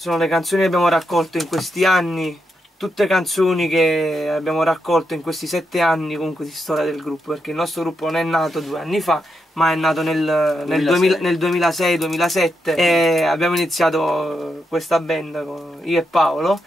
sono le canzoni che abbiamo raccolto in questi anni, tutte canzoni che abbiamo raccolto in questi sette anni comunque di storia del gruppo, perché il nostro gruppo non è nato due anni fa, ma è nato nel, nel 2006-2007 e abbiamo iniziato questa band con io e Paolo.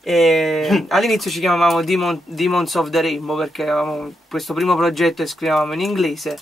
E all'inizio ci chiamavamo Demon, Demons of the Rainbow perché avevamo questo primo progetto e scrivevamo in inglese.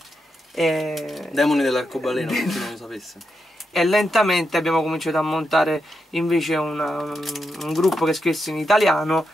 E... Demoni dell'arcobaleno, per chi non lo sapesse e lentamente abbiamo cominciato a montare invece una, un, un, gruppo che scrisse in italiano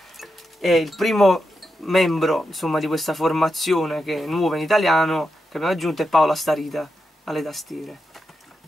e il primo membro insomma, di questa formazione che è nuova in italiano che abbiamo aggiunto è Paola Starita alle tastiere.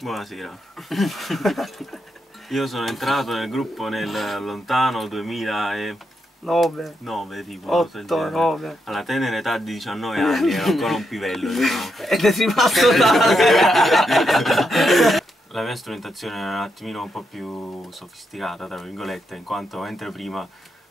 Buonasera. Io sono entrato nel gruppo nel lontano 2009 9 tipo 8, 9 alla tenera età di 19 anni ero ancora un pivello diciamo. ed è rimasto tale la mia strumentazione è un attimino un po' più sofisticata, tra virgolette, in quanto mentre prima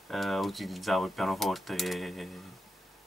eh, utilizzavo il pianoforte che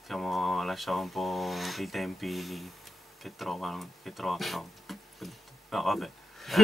diciamo, lasciava un po' i tempi che trovano, che trovano, no, no vabbè.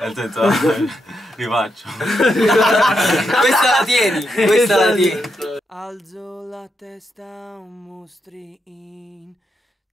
nel senso rifaccio questa la tieni questa la tieni. Alzo la testa un mostri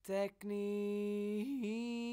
in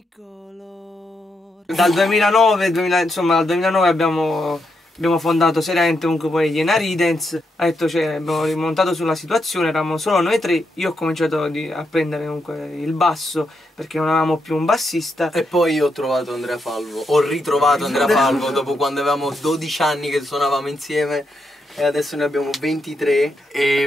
Technicolor. Dal 2009, 2000, insomma, dal 2009 abbiamo, abbiamo fondato seriamente comunque poi gli Enaridens. Ha detto, cioè, abbiamo rimontato sulla situazione, eravamo solo noi tre. Io ho cominciato a prendere comunque il basso perché non avevamo più un bassista. E poi ho trovato Andrea Falvo. Ho ritrovato Andrea Falvo dopo quando avevamo 12 anni che suonavamo insieme e adesso ne abbiamo 23 e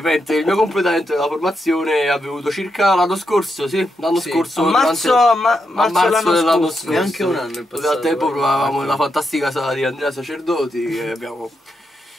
mentre il mio completamento della formazione è avvenuto circa l'anno scorso, sì, l'anno sì. scorso a marzo, ma, marzo, marzo dell'anno scorso. scorso neanche un anno è passato al tempo provavamo nella fantastica sala di Andrea Sacerdoti e abbiamo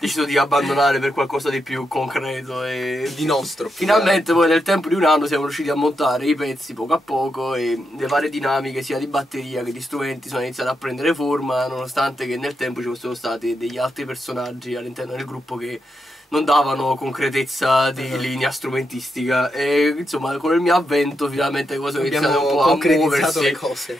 deciso di abbandonare per qualcosa di più concreto e di nostro. Finalmente poi nel tempo di un anno siamo riusciti a montare i pezzi poco a poco e le varie dinamiche sia di batteria che di strumenti sono iniziate a prendere forma nonostante che nel tempo ci fossero stati degli altri personaggi all'interno del gruppo che non davano concretezza di esatto. linea strumentistica e insomma con il mio avvento finalmente le cose sono iniziate un po' a muoversi le cose.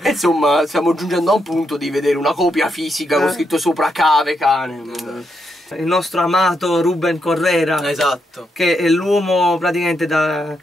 e insomma stiamo giungendo a un punto di vedere una copia fisica eh. con scritto sopra cave cane esatto il nostro amato Ruben Correra. Esatto. Che è l'uomo praticamente da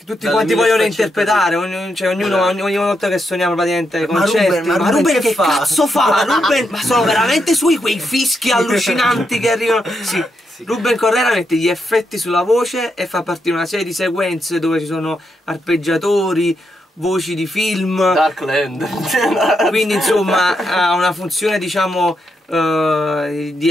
che tutti da quanti vogliono interpretare, ogni, cioè ognuno, esatto. ogni, ogni, volta che suoniamo praticamente ma concerti. Ruben, ma, ma Ruben, che, che fa? cazzo fa? Ruben, ma sono veramente sui quei fischi allucinanti che arrivano. Sì. Ruben Correra mette gli effetti sulla voce e fa partire una serie di sequenze dove ci sono arpeggiatori, voci di film. Darkland. Quindi insomma ha una funzione diciamo uh, di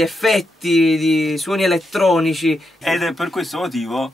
effetti, di suoni elettronici. Ed è per questo motivo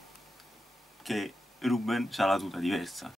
che Ruben ha la tuta diversa.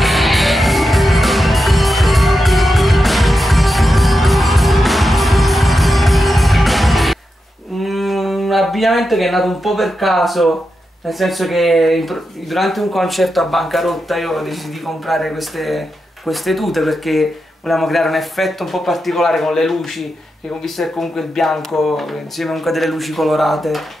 Un abbinamento che è nato un po' per caso nel senso che durante un concerto a bancarotta io ho deciso di comprare queste, queste tute perché volevamo creare un effetto un po' particolare con le luci, che visto che comunque il bianco insieme a delle luci colorate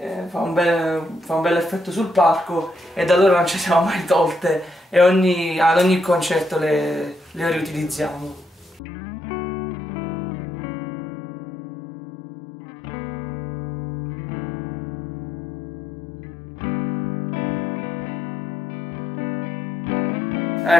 eh, fa, un bel, fa, un bel, effetto sul palco e da allora non ci siamo mai tolte e ogni, ad ogni concerto le, le riutilizziamo.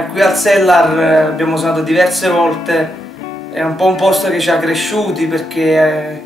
Qui al Cellar eh, abbiamo suonato diverse volte, è un po' un posto che ci ha cresciuti perché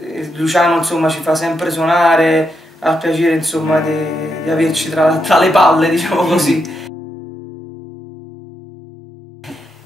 eh, Luciano insomma, ci fa sempre suonare, ha il piacere insomma, di, di averci tra, tra, le palle, diciamo così.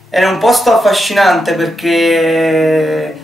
Era un posto affascinante perché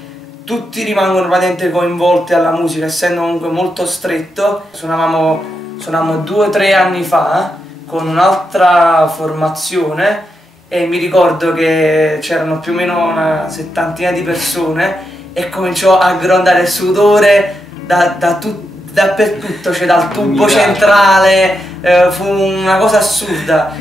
tutti rimangono praticamente coinvolti alla musica, essendo comunque molto stretto. Suonavamo, suonavamo due o tre anni fa con un'altra formazione e mi ricordo che c'erano più o meno una settantina di persone e cominciò a grondare sudore da, da tut, dappertutto, cioè dal tubo centrale, eh, fu una cosa assurda.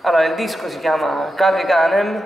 Allora, il disco si chiama Cave Canem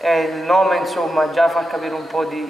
e il nome insomma già fa capire un po' di,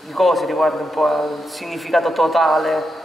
di cose, riguarda un po' al significato totale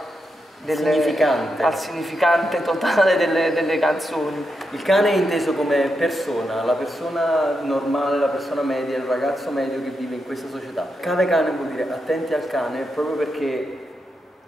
delle, Significante. al significante totale delle, delle canzoni. Il cane è inteso come persona, la persona normale, la persona media, il ragazzo medio che vive in questa società. Cane cane vuol dire attenti al cane proprio perché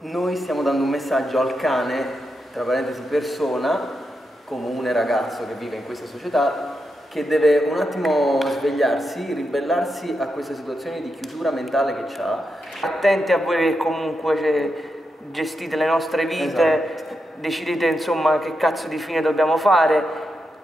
noi stiamo dando un messaggio al cane, tra parentesi persona, comune ragazzo che vive in questa società, che deve un attimo svegliarsi, ribellarsi a questa situazione di chiusura mentale che ha. Attenti a voi che comunque gestite le nostre vite, Esatto. decidete insomma che cazzo di fine dobbiamo fare,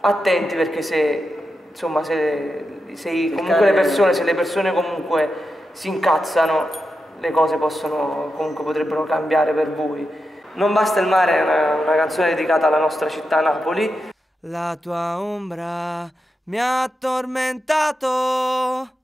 attenti perché se insomma se, se le persone, se le persone comunque si incazzano, le cose possono comunque potrebbero cambiare per voi. Non basta il mare è una, una canzone dedicata alla nostra città Napoli. La tua ombra mi ha tormentato.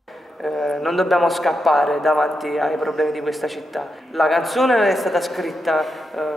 Eh, non dobbiamo scappare davanti ai problemi di questa città. La canzone è stata scritta eh,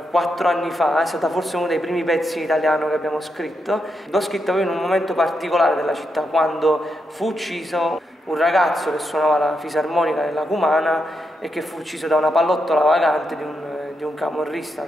quattro anni fa, è stata forse uno dei primi pezzi italiano che abbiamo scritto. L'ho scritto proprio in un momento particolare della città, quando fu ucciso un ragazzo che suonava la fisarmonica nella Cumana e che fu ucciso da una pallottola vagante di un, di un camorrista.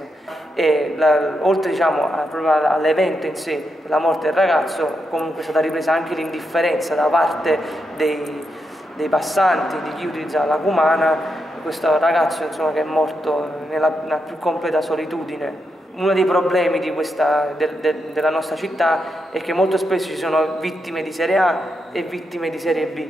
E la- oltre diciamo, all'evento in sé della morte del ragazzo, comunque è stata ripresa anche l'indifferenza da parte dei, dei passanti, di chi utilizzava la Cumana, questo ragazzo insomma, che è morto nella, nella più completa solitudine. Uno dei problemi questa- del- del- della nostra città è che molto spesso ci sono vittime di serie A e vittime di serie B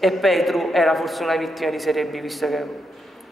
e Petru era forse una vittima di serie B visto che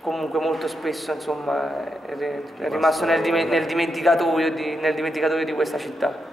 comunque molto spesso insomma, è, rimasto nel, dime- nel dimenticatoio di, nel dimenticatoio di questa città.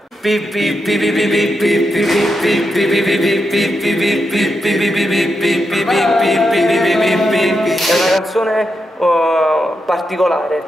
È una canzone eh, particolare,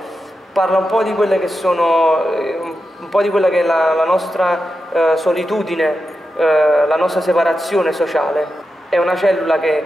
parla un po' di quelle che sono, eh, un po' di quella che è la, la nostra eh, solitudine, eh, la nostra separazione sociale. È una cellula che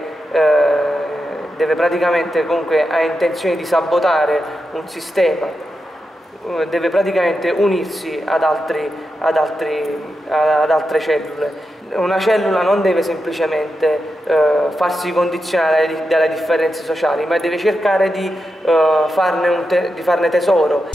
deve praticamente, comunque, ha intenzione di sabotare un sistema, eh, deve praticamente unirsi ad, altri, ad, altri- ad altre cellule. Una cellula non deve semplicemente eh, farsi condizionare di- dalle differenze sociali, ma deve cercare di, eh, farne, te- di farne tesoro.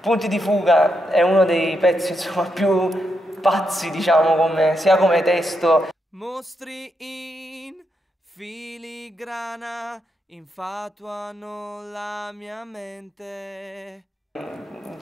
Punti di fuga è uno dei pezzi insomma, più pazzi, diciamo, come- sia come testo. Mostri in filigrana infatuano la mia mente.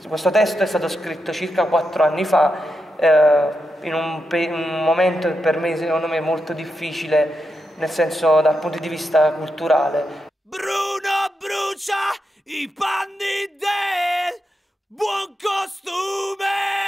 Questo testo è stato scritto circa quattro anni fa, eh, in un, un momento per me, secondo me, molto difficile, nel senso dal punto di vista culturale. Bruno brucia i panni del buon costume.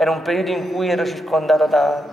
Era un periodo in cui ero circondato da,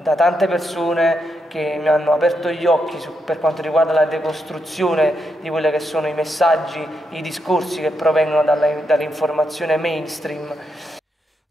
da tante persone che mi hanno aperto gli occhi su- per quanto riguarda la decostruzione di quelli che sono i messaggi, i discorsi che provengono dalla- dall'informazione mainstream.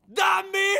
Dammi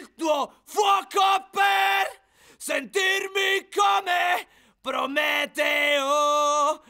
il tuo fuoco per sentirmi come Prometeo.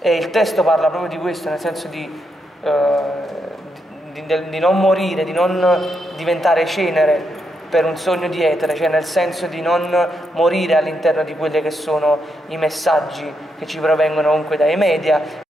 E il testo parla proprio di questo, nel senso di, eh, di- di- di non morire, di non diventare cenere per un sogno di etere, cioè nel senso di non morire all'interno di quelli che sono i messaggi che ci provengono comunque dai media.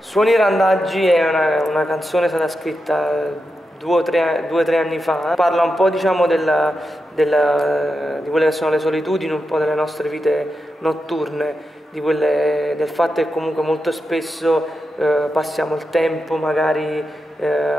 Suoni Randaggi è una, una canzone stata scritta due o tre, due tre anni fa, parla un po' diciamo della- della- di quelle che sono le solitudini, un po' delle nostre vite notturne, quelle- del fatto che comunque molto spesso eh, passiamo il tempo magari eh,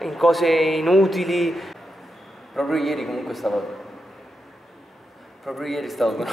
in cose inutili, Proprio ieri comunque stavo. Proprio ieri stavo.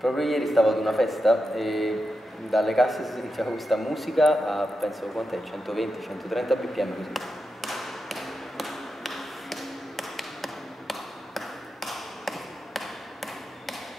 Proprio ieri stavo ad una festa e dalle casse si sentiva questa musica a penso quant'è? 120-130 bpm così.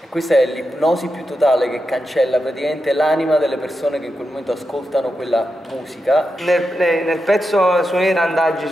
E questa è l'ipnosi più totale che cancella praticamente l'anima delle persone che in quel momento ascoltano quella musica Nel, nel- nel pezzo Suoni Randaggi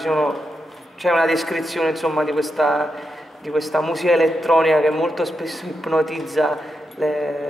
c'è una descrizione insomma, di, questa, di questa musica elettronica che molto spesso ipnotizza le,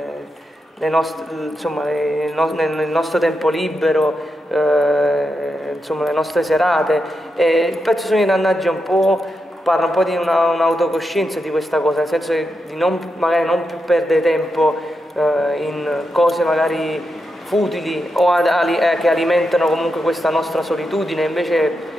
nostre, insomma, nel, nostro tempo libero, eh, insomma, le nostre serate. E il pezzo Sogni Dannaggi è un po' parla un po' di una, un'autocoscienza di questa cosa, nel senso di non, magari non più perdere tempo eh, in cose magari futili o ad, eh, che alimentano comunque questa nostra solitudine, invece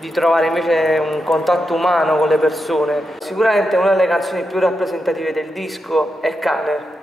di trovare invece un contatto umano con le persone. Sicuramente una delle canzoni più rappresentative del disco è Cane.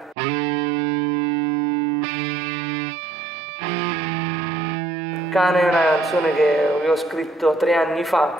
Cane è una canzone che avevo scritto tre anni fa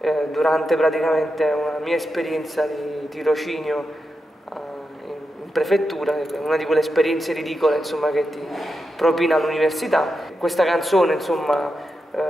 eh, durante praticamente una mia esperienza di tirocinio eh, in, in, prefettura, una di quelle esperienze ridicole insomma, che ti propina all'università. Questa canzone insomma, eh,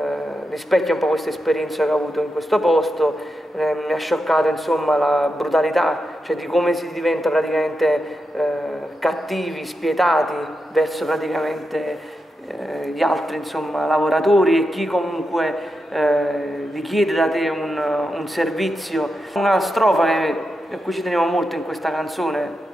rispecchia un po' questa esperienza che ho avuto in questo posto, eh, mi ha scioccato insomma, la brutalità, cioè di come si diventa praticamente eh, cattivi, spietati verso praticamente eh, gli altri insomma, lavoratori e chi comunque eh, richiede da te un, un, servizio. Una strofa che, a cui ci tenevo molto in questa canzone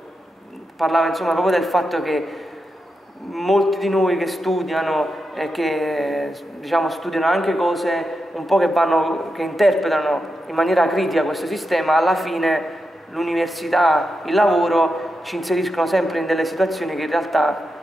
parlava insomma, proprio del fatto che molti di noi che studiano e che diciamo, studiano anche cose un po' che, vanno, che interpretano in maniera critica questo sistema, alla fine l'università, il lavoro ci inseriscono sempre in delle situazioni che in realtà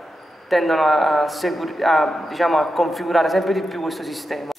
tendono a, a, diciamo, a configurare sempre di più questo sistema.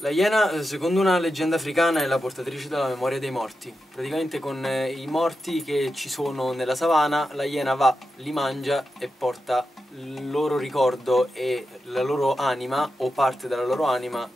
La Iena, eh, secondo una leggenda africana, è la portatrice della memoria dei morti. Praticamente con eh, i morti che ci sono nella savana, la Iena va, li mangia e porta il loro ricordo e la loro anima o parte della loro anima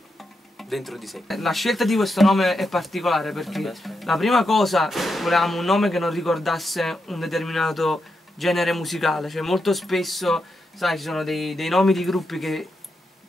dentro di sé. La scelta di questo nome è particolare perché la prima cosa volevamo un nome che non ricordasse un determinato genere musicale, cioè molto spesso, sai, ci sono dei, dei nomi di gruppi che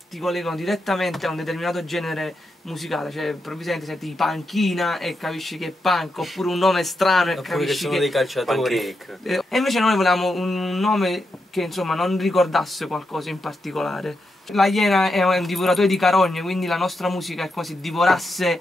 ti collegano direttamente a un determinato genere musicale, cioè improvvisamente senti panchina e capisci che è punk, oppure un nome strano e oppure capisci che sono che... dei calciatori. E invece noi volevamo un nome che insomma non ricordasse qualcosa in particolare. La Iena è un divoratore di carogne, quindi la nostra musica è se divorasse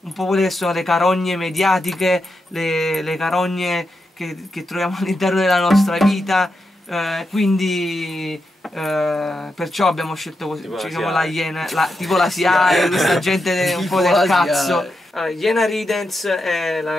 un po' quelle che sono le carogne mediatiche, le, le carogne che, che troviamo all'interno della nostra vita, eh, quindi eh, perciò abbiamo scelto così, tipo diciamo la, iena, la, tipo la SIAE, questa gente un po' del cazzo. Uh, Iena Ridens è, la,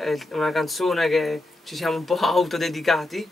è, una canzone che ci siamo un po' autodedicati,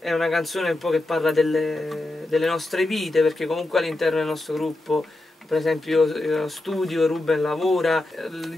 è una canzone un po' che parla delle, delle nostre vite, perché comunque all'interno del nostro gruppo per esempio studio, Ruben lavora,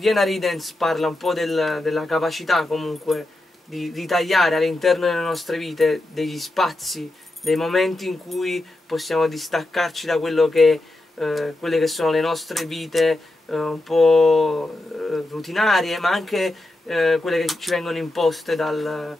Iena Ridens parla un po' del, della capacità comunque di ritagliare all'interno delle nostre vite degli spazi, dei momenti in cui possiamo distaccarci da quello che, eh, quelle che sono le nostre vite eh, un po' eh, rutinarie, ma anche eh, quelle che ci vengono imposte dal,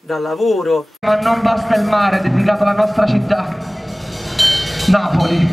dal lavoro. Ma non basta il mare dedicato alla nostra città, Napoli.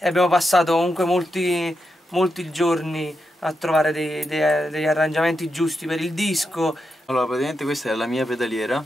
E abbiamo passato comunque molti, molti giorni a trovare dei, dei, degli arrangiamenti giusti per il disco. Allora, praticamente questa è la mia pedaliera.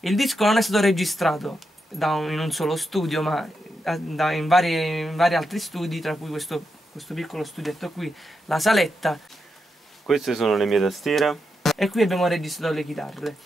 Il disco non è stato registrato un, in un solo studio, ma eh, da, in, vari, in, vari, altri studi, tra cui questo, questo piccolo studietto qui, la saletta. Queste sono le mie tastiere. E qui abbiamo registrato le chitarre.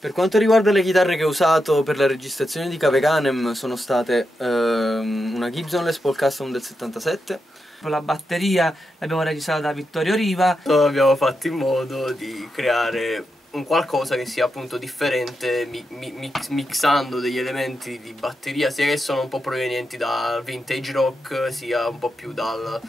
Per quanto riguarda le chitarre che ho usato per la registrazione di Cave Canem sono state ehm, una Gibson Les Paul Custom del 77 la batteria l'abbiamo registrata da Vittorio Riva. Abbiamo fatto in modo di creare un qualcosa che sia appunto differente mi, mi, mix, mixando degli elementi di batteria sia che sono un po' provenienti dal vintage rock sia un po' più dal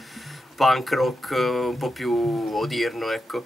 punk rock un po' più odierno ecco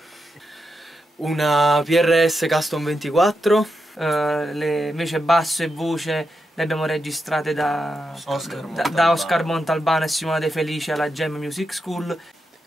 una PRS Custom 24 uh, eh, le, invece basso e voce le abbiamo registrate da Oscar, da, da Oscar Montalbano e Simona De Felice alla Gem Music School.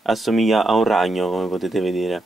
Assomiglia a un ragno, come potete vedere.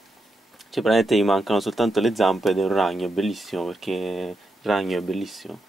Cioè, praticamente gli mancano soltanto le zampe ed è un ragno, è bellissimo perché il ragno è bellissimo.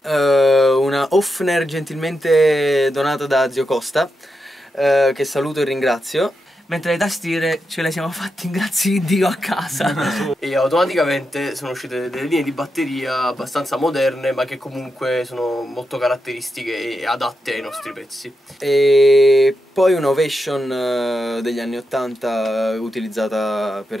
Uh, una Offner gentilmente donata da Zio Costa, uh, che saluto e ringrazio. Mentre le tastiere ce le siamo fatte grazie a Dio a casa. e automaticamente sono uscite delle linee di batteria abbastanza moderne ma che comunque sono molto caratteristiche e adatte ai nostri pezzi. E poi un'Ovation eh, degli anni 80 utilizzata per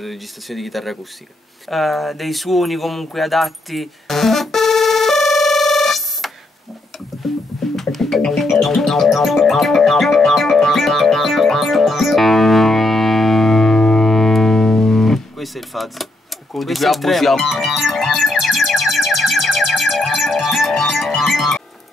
registrazione di chitarre acustiche. Uh, dei suoni comunque adatti. Questo è il fuzz. Di Questo cui abusiamo.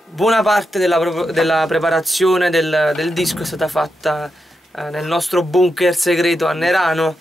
Buona parte della, della preparazione del, del disco è stata fatta eh, nel nostro bunker segreto a Nerano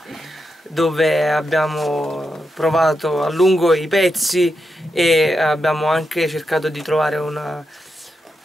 dove abbiamo provato a lungo i pezzi e abbiamo anche cercato di trovare una,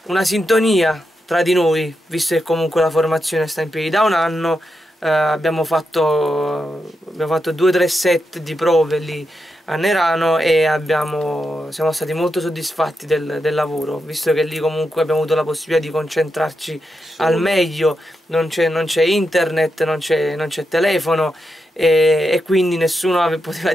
una sintonia tra di noi, visto che comunque la formazione sta in piedi da un anno. Eh, abbiamo, fatto, abbiamo fatto due o tre set di prove lì a Nerano e abbiamo, siamo stati molto soddisfatti del, del lavoro, visto che lì comunque abbiamo avuto la possibilità di concentrarci al meglio, non c'è, non c'è internet, non c'è, non c'è telefono e, e quindi nessuno ave- poteva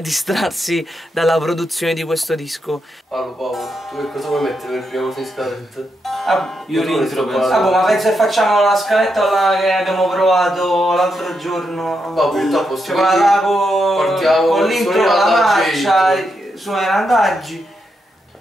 distrarsi dalla produzione di questo disco. Paolo, Paolo, tu che cosa vuoi mettere per prima cosa in scaletta? Ah, Io l'intro penso. ah, boh, ma penso che facciamo la scaletta là che abbiamo provato l'altro giorno. Vabbè, dopo Cioè quella là con, l'intro, la marcia, intro. suoni randaggi,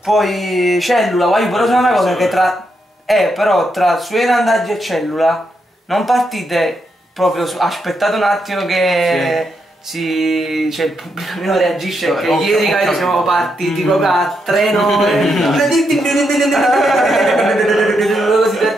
poi cellula, voglio però c'è una cosa che tra... Eh, però tra suoni randaggi e cellula non partite proprio su... Aspettate un attimo che... Si, cioè il pubblico reagisce Vabbè, perché ieri ho capito. siamo partiti proprio a treno.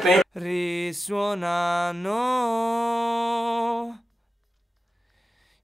Pe- risuonano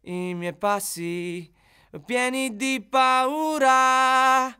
i miei passi pieni di paura